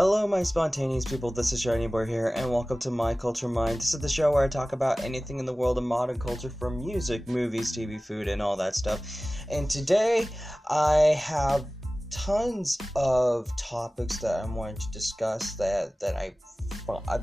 Hello, my spontaneous people. This is Seanie Boi here, and welcome to My Culture Mind. This is the show where I talk about anything in the world of modern culture, from music, movies, TV, food, and all that stuff. And today, I have tons of topics that I'm wanting to discuss that that I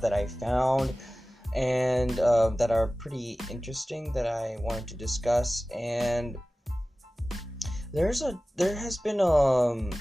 that I found and uh, that are pretty interesting that I wanted to discuss. And there's a there has been um,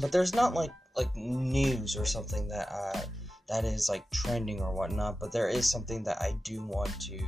but there's not like like news or something that uh, that is like trending or whatnot. But there is something that I do want to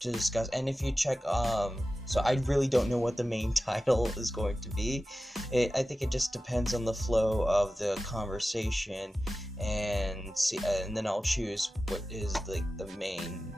to discuss. And if you check, um, so I really don't know what the main title is going to be. It, I think it just depends on the flow of the conversation, and see, and then I'll choose what is like the main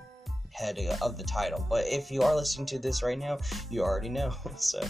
head of the title. But if you are listening to this right now, you already know. So.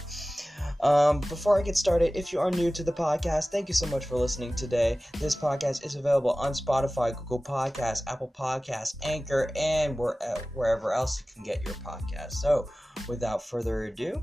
Um, before I get started, if you are new to the podcast, thank you so much for listening today. This podcast is available on Spotify, Google Podcasts, Apple Podcasts, Anchor, and uh, wherever else you can get your podcast. So, without further ado,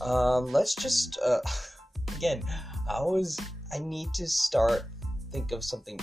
um, let's just uh, again. I always I need to start think of something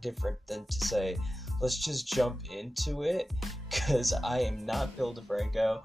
different than to say let's just jump into it because I am not Phil DeFranco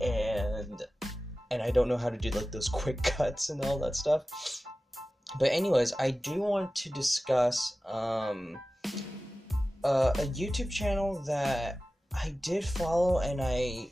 and and I don't know how to do like those quick cuts and all that stuff. But anyways, I do want to discuss um, uh, a YouTube channel that I did follow and I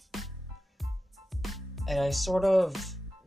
and I sort of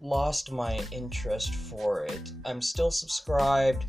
lost my interest for it. I'm still subscribed,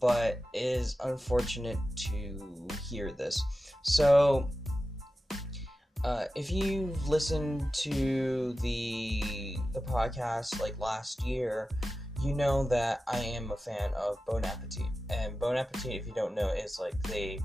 but it is unfortunate to hear this. So uh, if you've listened to the the podcast like last year, you know that I am a fan of Bon Appetit. And Bon Appetit, if you don't know, is like they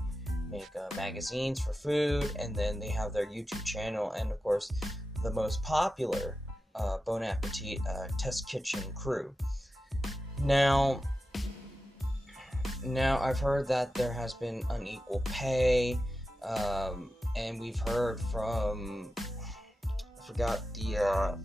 make uh, magazines for food, and then they have their YouTube channel, and of course, the most popular uh, Bon Appetit uh, Test Kitchen crew. Now, now I've heard that there has been unequal pay. Um, and we've heard from I forgot the uh,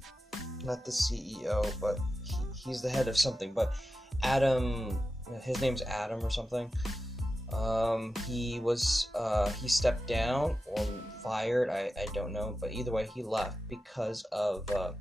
not the CEO, but he, he's the head of something. But Adam, his name's Adam or something. Um, he was uh, he stepped down or fired. I, I don't know, but either way, he left because of uh,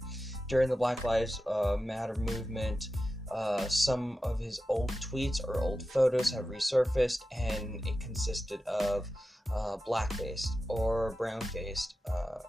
during the Black Lives uh, Matter movement. Uh, some of his old tweets or old photos have resurfaced, and it consisted of uh, black faced or brown faced uh,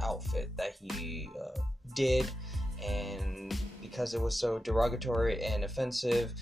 outfit that he uh, did, and because it was so derogatory and offensive,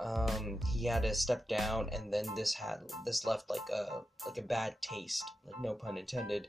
um, he had to step down, and then this had this left like a like a bad taste, like no pun intended,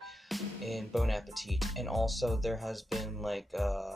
in Bon Appetit, and also there has been like uh,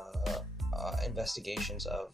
uh, investigations of.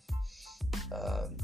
Um,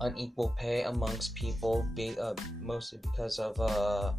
unequal pay amongst people, be, uh, mostly because of uh,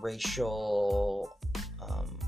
racial, um,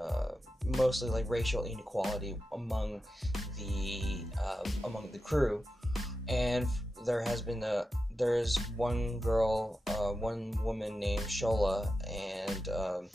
uh, mostly like racial inequality among the uh, among the crew, and there has been a there's one girl, uh, one woman named Sohla, and um,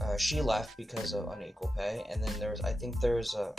uh, she left because of unequal pay, and then there's I think there's a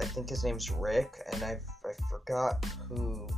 I think his name's Rick, and I I forgot who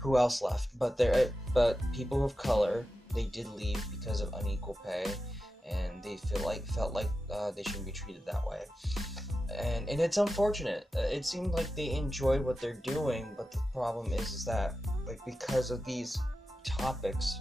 who else left, but there but people of color they did leave because of unequal pay, and they feel like felt like uh, they shouldn't be treated that way. And and it's unfortunate. Uh, it seemed like they enjoyed what they're doing, but the problem is is that like because of these topics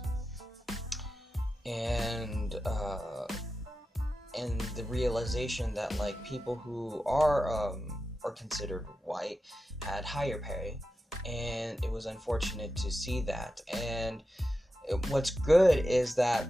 and uh, and the realization that like people who are um, are considered white had higher pay and it was unfortunate to see that. And what's good is that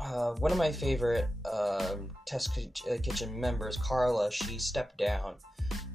uh, one of my favorite um, test uh, kitchen members carla she stepped down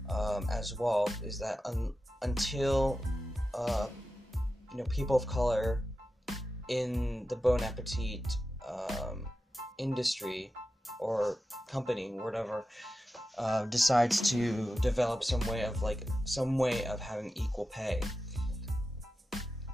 um, as well is that un- until uh, you know people of color in the bon appetit um, industry or company whatever uh, decides to develop some way of like some way of having equal pay.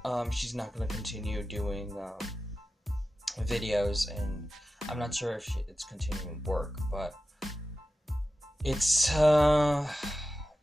Um, she's not going to continue doing um, videos, and I'm not sure if she, it's continuing work, but it's uh,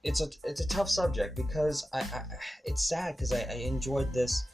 it's a it's a tough subject because I, I it's sad because I, I enjoyed this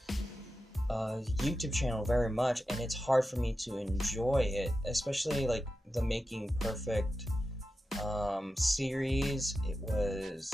uh, YouTube channel very much, and it's hard for me to enjoy it, especially like the Making Perfect um, series. It was,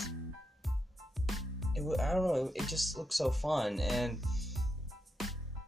it was, I don't know, it just looks so fun, and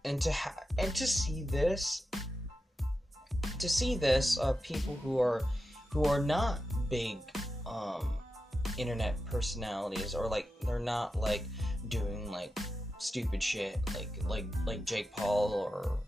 and to ha- and to see this, to see this, uh, people who are who are not big um, internet personalities, or like they're not like doing like stupid shit like like like Jake Paul or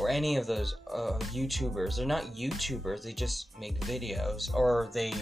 or any of those uh, YouTubers. They're not YouTubers. They just make videos or they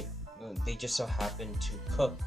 they just so happen to cook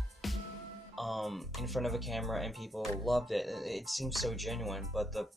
um, in front of a camera and people loved it. It seems so genuine, but the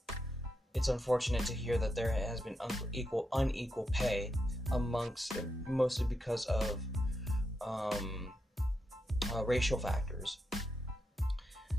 it's unfortunate to hear that there has been unequal unequal pay amongst mostly because of um, uh, racial factors.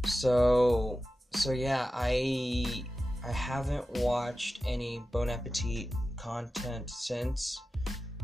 So so yeah, I I haven't watched any Bon Appetit content since.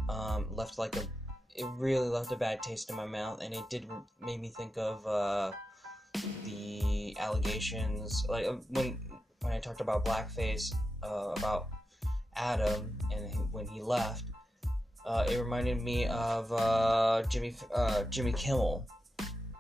Um, left like a it really left a bad taste in my mouth, and it did make me think of uh, the allegations like when when I talked about blackface uh, about Adam and when he left. Uh, it reminded me of uh, Jimmy uh, Jimmy Kimmel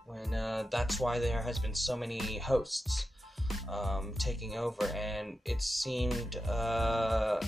when uh, that's why there has been so many hosts um, taking over, and it seemed uh,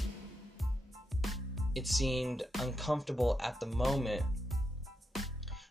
it seemed uncomfortable at the moment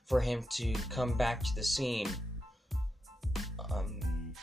for him to come back to the scene. Um,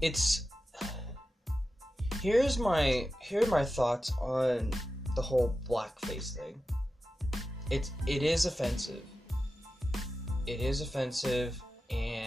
it's here's my here are my thoughts on the whole blackface thing. It's it is offensive it is offensive and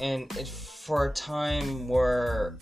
and it for a time where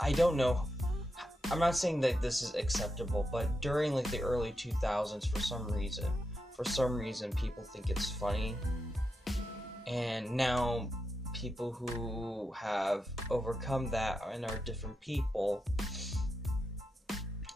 I don't know I'm not saying that this is acceptable, but during like the early 2000s for some reason, for some reason people think it's funny. And now people who have overcome that and are different people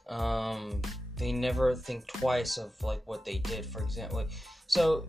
um they never think twice of like what they did. For example, like, so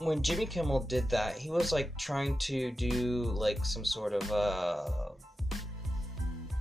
when Jimmy Kimmel did that, he was like trying to do like some sort of uh,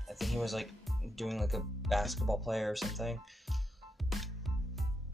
I think he was like doing like a basketball player or something.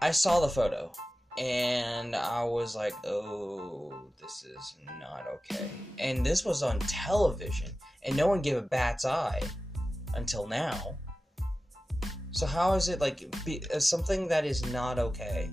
I saw the photo and I was like, oh, this is not okay. And this was on television, and no one gave a bat's eye until now. So how is it like be, uh, something that is not okay,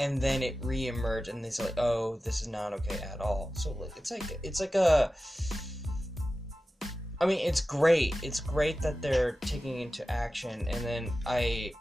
and then it reemerge and they say like, oh, this is not okay at all. So like it's like it's like a. I mean, it's great. It's great that they're taking into action, and then I.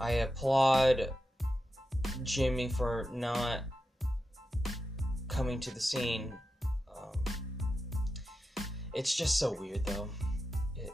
I applaud Jimmy for not coming to the scene. Um, it's just so weird, though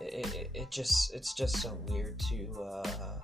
it, it, just it's just so weird to uh,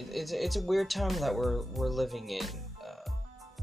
it, it's it's a weird time that we're we're living in uh,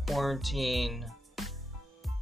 quarantine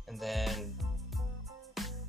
and then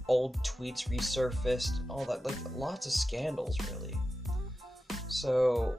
old tweets resurfaced all that like lots of scandals really so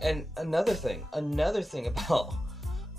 and another thing another thing about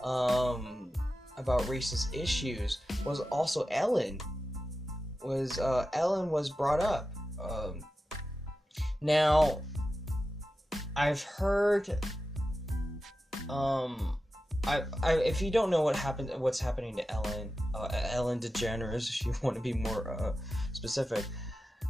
um about racist issues was also ellen was uh, Ellen was brought up. Um, now, I've heard. Um, I, I if you don't know what happened, what's happening to Ellen, uh, Ellen DeGeneres, if you want to be more uh, specific,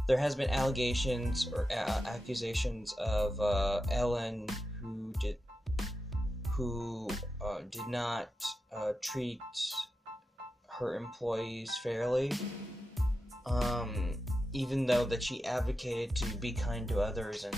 there has been allegations or uh, accusations of uh, Ellen who did who uh, did not treat her employees fairly um, even though that she advocated to be kind to others and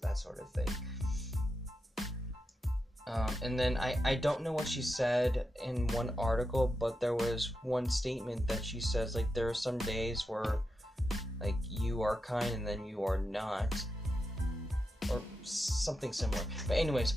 that sort of thing. Um, and then I, I don't know what she said in one article, but there was one statement that she says like there are some days where like you are kind and then you are not, or something similar. But anyways,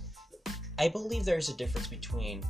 I believe there's a difference between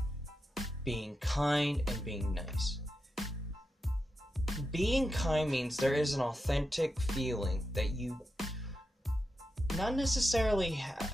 being kind and being nice being kind means there is an authentic feeling that you not necessarily ha-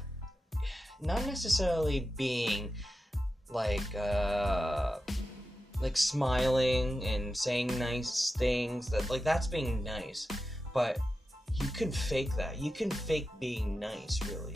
not necessarily being like uh like smiling and saying nice things that like that's being nice but you can fake that. You can fake being nice really.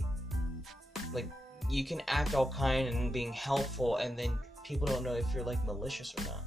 Like you can act all kind and being helpful and then people don't know if you're like malicious or not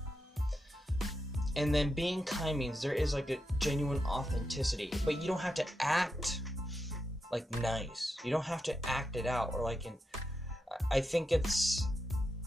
and then being kind means there is like a genuine authenticity but you don't have to act like nice. You don't have to act it out or like in i think it's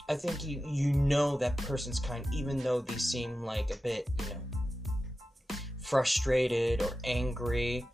i think you you know that person's kind even though they seem like a bit you know frustrated or angry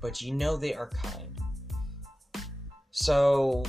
but you know they are kind. So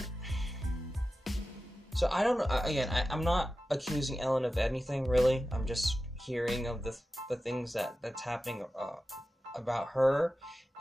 so i don't know again I, i'm not accusing ellen of anything really. I'm just hearing of the, the things that that's happening uh, about her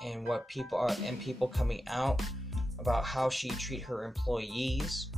and what people are and people coming out about how she treat her employees.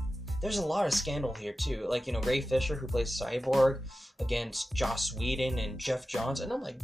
There's a lot of scandal here too. Like you know ray fisher who plays cyborg against joss whedon and Geoff johns and i'm like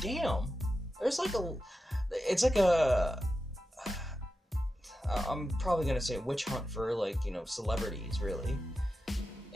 damn. There's like a it's like a i'm probably gonna say witch hunt for like you know celebrities really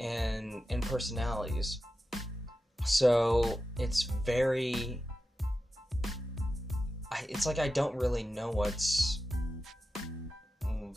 and and personalities so it's very. It's like I don't really know what's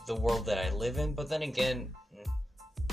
the world that I live in, but then again,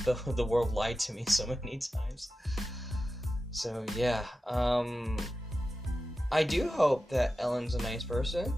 the, the world lied to me so many times. So yeah, um, I do hope that Ellen's a nice person,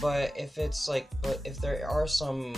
but if it's like, but if there are some,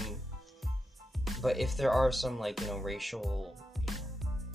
but if there are some like you know racial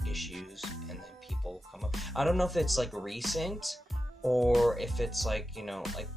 issues and then people come up. I don't know if it's like recent or if it's like, you know, like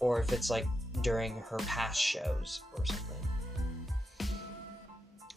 or if it's like during her past shows or something.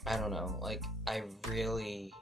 I don't know. Like I really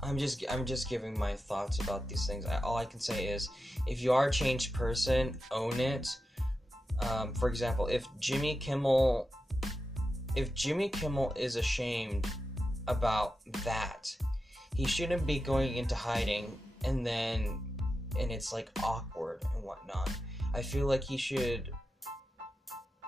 I'm just I'm just giving my thoughts about these things. I, all I can say is if you are a changed person, own it. Um, for example, if Jimmy Kimmel if Jimmy Kimmel is ashamed about that, he shouldn't be going into hiding and then and it's like awkward and whatnot. I feel like he should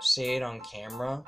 say it on camera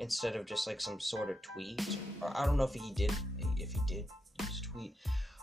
instead of just like some sort of tweet. Or I don't know if he did if he did use tweet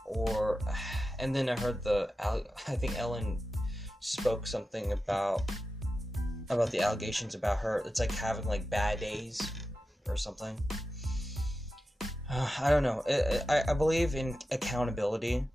or and then I heard the I think Ellen spoke something about about the allegations about her. It's like having like bad days or something. I don't know. I, I believe in accountability.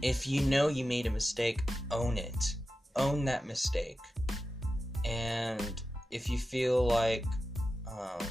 If you know you made a mistake, own it. Own that mistake. And if you feel like, um,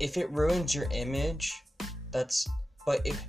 if it ruins your image, that's. But if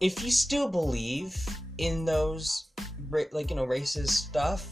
if you still believe in those, like you know, racist stuff,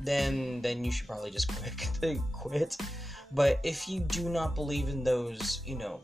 then then you should probably just quit. quit but if you do not believe in those, you know,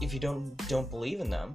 if you don't don't believe in them,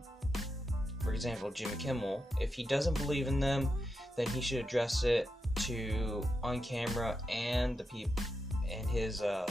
for example, Jimmy Kimmel, if he doesn't believe in them, then he should address it to on camera and the people and his uh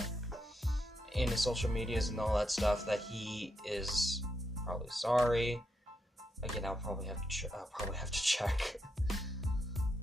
in his social medias and all that stuff that he is probably sorry. Again, I'll probably have to ch- I'll probably have to check.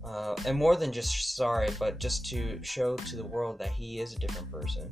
Uh, and more than just sorry, but just to show to the world that he is a different person.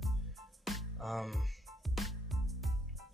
Um,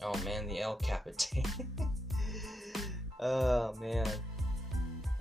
oh man, the El Capitan. oh man,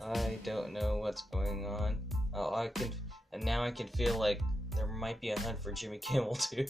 I don't know what's going on. Oh, I can, and now I can feel like there might be a hunt for Jimmy Kimmel too.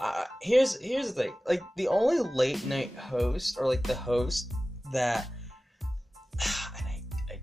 Uh, here's here's the thing, like the only late night host or like the host that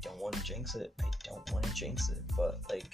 don't want to jinx it. I don't want to jinx it, but like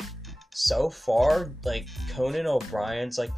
so far, like Conan O'Brien's like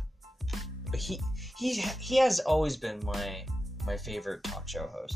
he he he has always been my my favorite talk show host,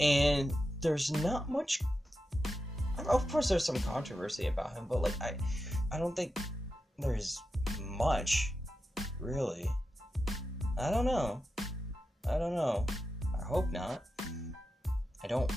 and there's not much. Of course, there's some controversy about him, but like I, I don't think there's much, really. I don't know. I don't know. I hope not. I don't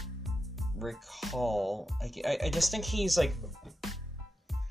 recall. I, I just think he's like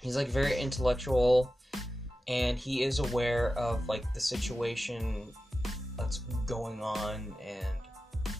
he's like very intellectual, and he is aware of like the situation that's going on, and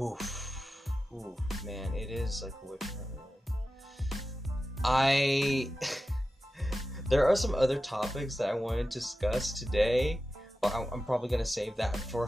oof, oof, man, it is like which I There are some other topics that I wanted to discuss today, but I'm probably gonna save that for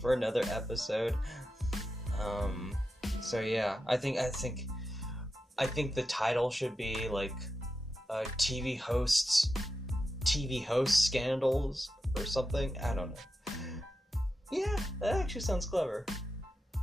for another episode. Um, so yeah, I think I think I think the title should be like uh, TV hosts, TV host scandals or something. I don't know. Yeah, that actually sounds clever.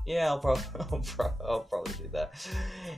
Yeah, I'll probably I'll, I'll probably do that.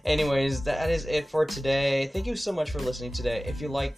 Anyways, that is it for today. Thank you so much for listening today. If you like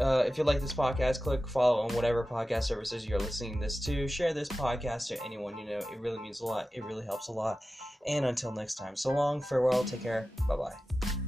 uh, if you like this podcast, click follow on whatever podcast services you're listening this to. Share this podcast to anyone you know. It really means a lot. It really helps a lot. And until next time, so long, farewell, take care, bye bye.